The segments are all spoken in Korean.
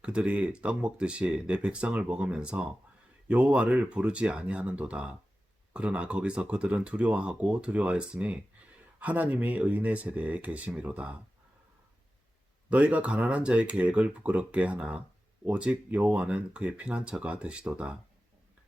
그들이 떡 먹듯이 내 백성을 먹으면서 여호와를 부르지 아니하는도다. 그러나 거기서 그들은 두려워하고 두려워했으니 하나님이 의인의 세대에 계심이로다. 너희가 가난한 자의 계획을 부끄럽게 하나 오직 여호와는 그의 피난처가 되시도다.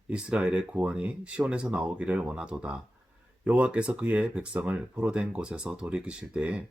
이스라엘의 구원이 시온에서 나오기를 원하도다. 여호와께서 그의 백성을 포로된 곳에서 돌이키실 때에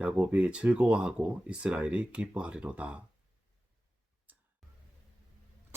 야곱이 즐거워하고 이스라엘이 기뻐하리로다.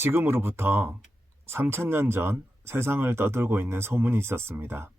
지금으로부터 3천년 전 세상을 떠들고 있는 소문이 있었습니다.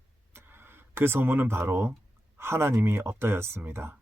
그 소문은 바로 하나님이 없다였습니다.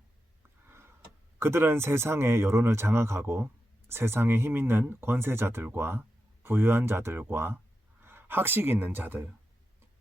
그들은 세상의 여론을 장악하고 세상에 힘 있는 권세자들과 부유한 자들과 학식 있는 자들,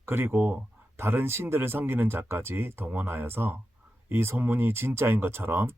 그리고 다른 신들을 섬기는 자까지 동원하여서 이 소문이 진짜인 것처럼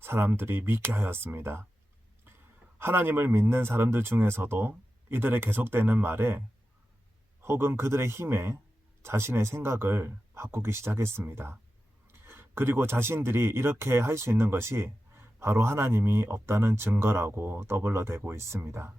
사람들이 믿게 하였습니다. 하나님을 믿는 사람들 중에서도 이들의 계속되는 말에 혹은 그들의 힘에 자신의 생각을 바꾸기 시작했습니다. 그리고 자신들이 이렇게 할 수 있는 것이 바로 하나님이 없다는 증거라고 떠벌러대고 있습니다.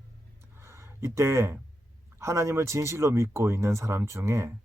이때 하나님을 진실로 믿고 있는 사람 중에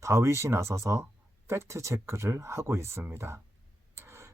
다윗이 나서서 팩트 체크를 하고 있습니다.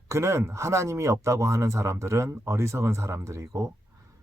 그는 하나님이 없다고 하는 사람들은 어리석은 사람들이고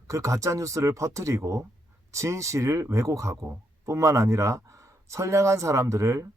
그 가짜 뉴스를 퍼뜨리고 진실을 왜곡하고 뿐만 아니라 선량한 사람들을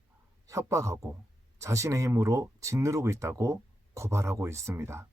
협박하고 자신의 힘으로 짓누르고 있다고 고발하고 있습니다.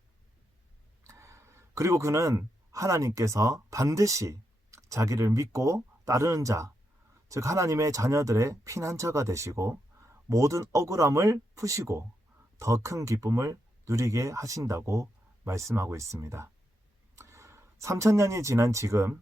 그리고 그는 하나님께서 반드시 자기를 믿고 따르는 자, 즉 하나님의 자녀들의 피난처가 되시고 모든 억울함을 푸시고 더 큰 기쁨을 누리게 하신다고 말씀하고 있습니다. 3천년이 지난 지금,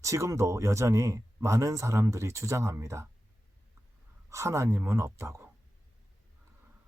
지금도 여전히 많은 사람들이 주장합니다. 하나님은 없다고.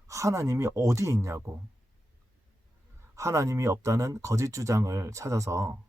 하나님이 어디 있냐고. 하나님이 없다는 거짓 주장을 찾아서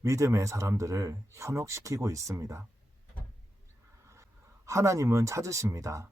믿음의 사람들을 현혹시키고 있습니다. 하나님은 찾으십니다.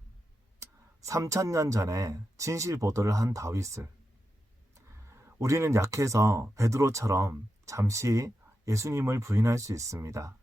3천년 전에 진실 보도를 한 다윗을 우리는 약해서 베드로처럼 잠시 예수님을 부인할 수 있습니다.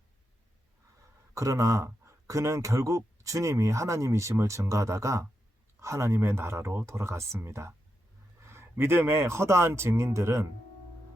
그러나 그는 결국 주님이 하나님이심을 증거하다가 하나님의 나라로 돌아갔습니다. 믿음의 허다한 증인들은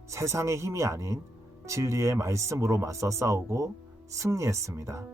세상의 힘이 아닌 진리의 말씀으로 맞서 싸우고 승리했습니다.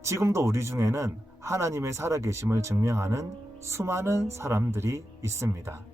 지금도 우리 중에는 하나님의 살아계심을 증명하는 수많은 사람들이 있습니다.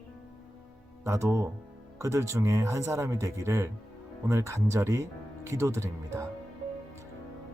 나도 그들 중에 한 사람이 되기를 오늘 간절히 기도드립니다.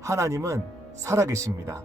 하나님은 살아계십니다.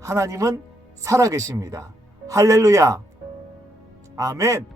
하나님은 살아계십니다. 할렐루야! 아멘!